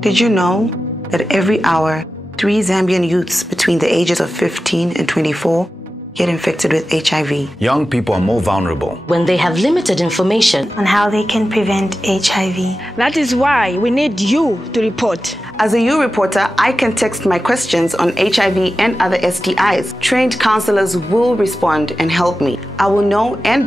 Did you know that every hour, three Zambian youths between the ages of 15 and 24 get infected with HIV? Young people are more vulnerable. when they have limited information. on how they can prevent HIV. That is why we need you to report. As a U reporter, I can text my questions on HIV and other STIs. Trained counselors will respond and help me. I will know and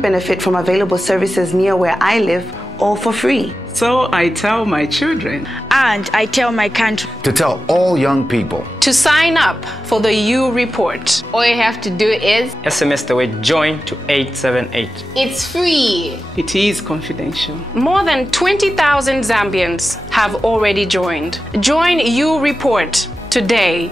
benefit from available services near where I live, all for free. So I tell my children. And I tell my country. To tell all young people, To sign up for the U report, all you have to do is SMS the word join to 878. it's free. It is confidential. More than 20,000 Zambians have already joined. Join U report today.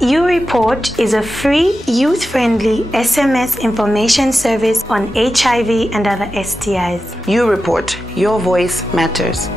U Report is a free, youth friendly SMS information service on HIV and other STIs. U report, your voice matters.